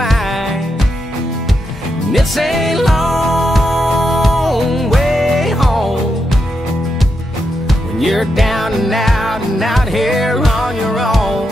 And it's a long way home when you're down and out and out here on your own.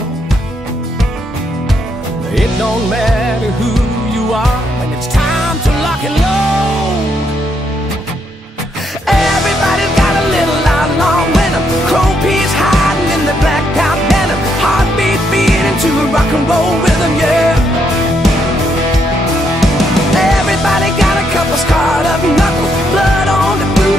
It don't matter who you are when it's time to lock and load.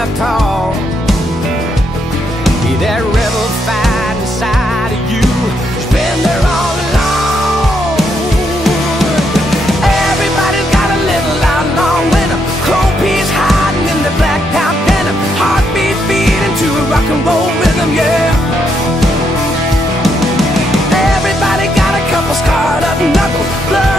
Up tall. Be that rebel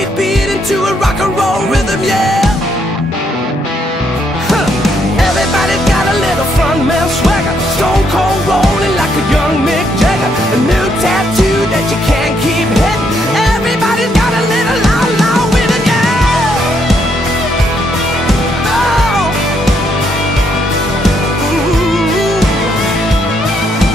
Heartbeat beating to a rock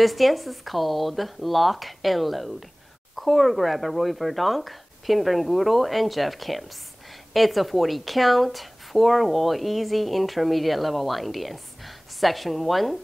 This dance is called Lock and Load. Choreographed by Roy Verdonk, Pim Grootel, and Jef Camps. It's a 40 count, four wall easy intermediate level line dance. Section 1,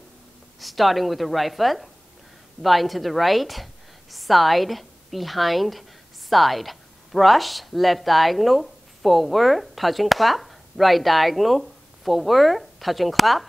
starting with the right foot, vine to the right, side, behind, side. Brush, left diagonal, forward, touch and clap, right diagonal, forward, touch and clap,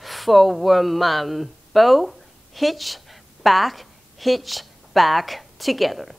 forward mambo, hitch, back, hitch, back, together.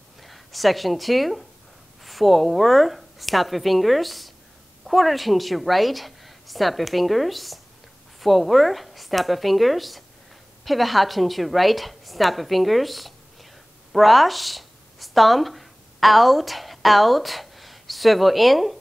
Section two, forward, snap your fingers, quarter turn to right, snap your fingers, forward, snap your fingers, pivot half turn to right, snap your fingers, brush, stomp, out, out, swivel in,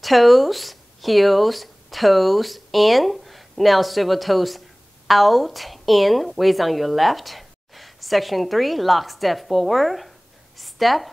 toes, heels, toes in. Now swivel toes out, in, weights on your left. Section three, lock step forward, step,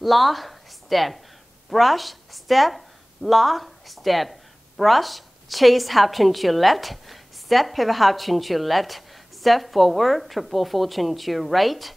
lock, step, brush, step, lock, step, brush, chase half turn to your left, step, pivot half turn to your left, step forward, triple fold turn to your right,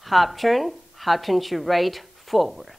half turn, half turn to right, forward.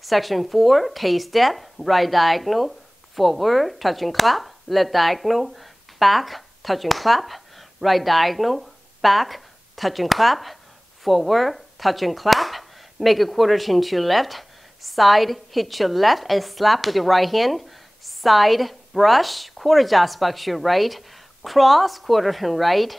Section 4, K step, right diagonal, forward, touch and clap, left diagonal, back, touch and clap, right diagonal, back, touch and clap, forward, touch and clap, make a quarter turn to your left, side, hit your left and slap with your right hand, side, brush, quarter jazz box your right, cross, quarter turn right,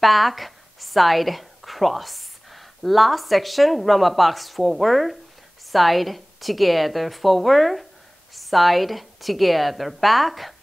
back, side, cross. Last section, rumba box forward, side, together, forward, side, together, back,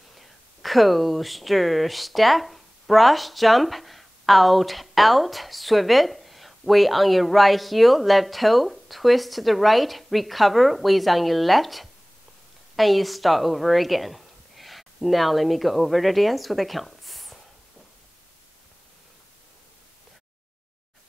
coaster, step, brush, jump, out, out, swivel, weight on your right heel, left toe, twist to the right, recover, weight on your left, and you start over again. Now let me go over the dance with the counts.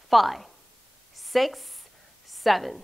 Five, six, seven,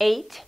eight,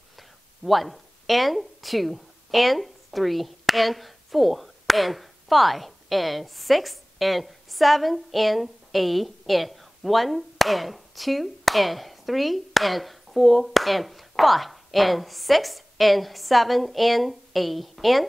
one, and two, and three, and four, and five, and six, and seven, and eight, and one, and two, and three, and four, and five, and six, and seven, and eight, and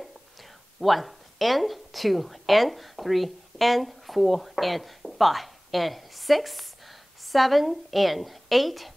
one, and two, and three, and four, and five, and six, seven, and eight,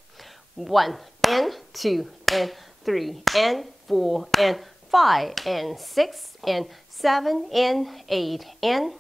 one, and two, and three, and four, and five, and six, and seven, and eight, and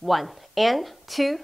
one, and two,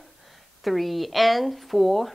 three, and four,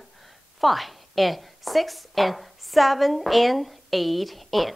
five, and six, and seven, and eight, and.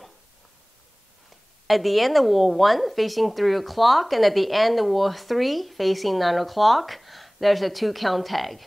At the end of wall one, facing three o'clock, and at the end of wall three, facing nine o'clock, there's a two count tag.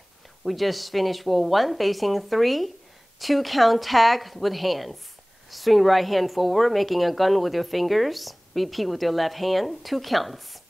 We just finished wall one, facing three, two count tag with hands. Swing right hand forward, making a gun with your fingers. Repeat with your left hand, two counts.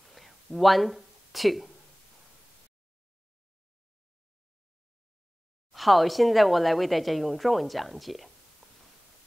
One, two. 好，现在我来为大家用中文讲解。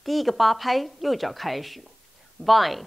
第一个八拍，右脚开始，vine，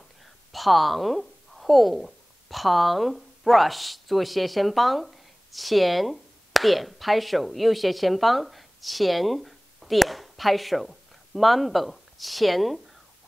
旁后旁 brush brush. 左斜前方，前点拍手。右斜前方，前点拍手。Mambo. 前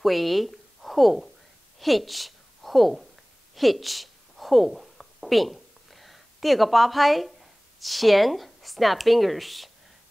回后，hitch 后，hitch 后并。第二个八拍，前 snap fingers。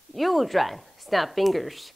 右转，snap fingers，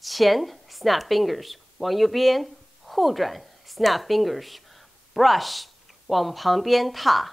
前，snap fingers，往右边，后转，snap fingers，brush，往旁边踏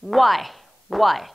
，y y，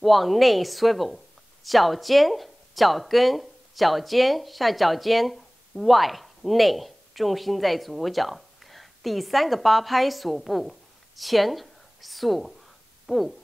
往内 swivel，脚尖，脚跟，脚尖，下脚尖，y 内，重心在左脚。第三个八拍锁步，前锁步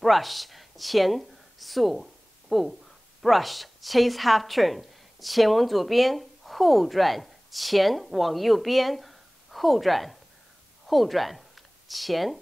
，brush，前锁步。brush chase half turn，前往左边，后转，前往右边，后转，后转，前。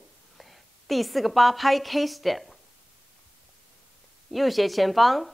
第四个八拍 K step，右斜前方，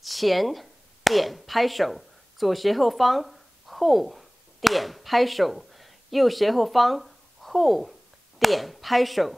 前点拍手，左斜后方，后点拍手，右斜后方，后点拍手，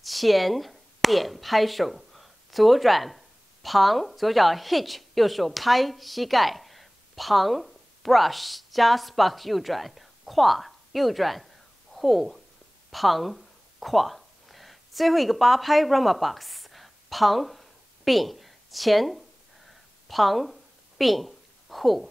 前点拍手，左转。旁左脚 hitch，右手拍膝盖，旁 brush 加 spark 右转，跨右转，后旁跨，最后一个八拍 ruma box，旁并前，旁并后，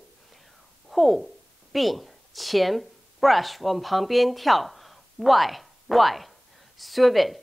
后并前 brush 往旁边跳，y y swivel，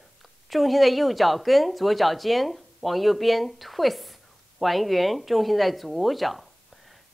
重心在右脚跟，左脚尖。往右边 twist 还原，重心在左脚，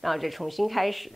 然后再重新开始。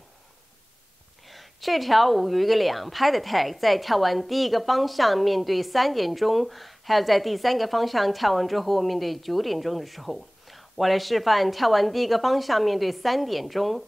这条舞有一个两拍的 tag，在跳完第一个方向面对三点钟，还有在第三个方向跳完之后面对九点钟的时候，我来示范跳完第一个方向面对三点钟，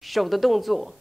手的动作，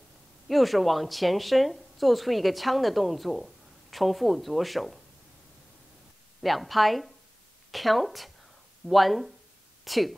右手往前伸，做出一个枪的动作，重复左手两拍，count。One, two.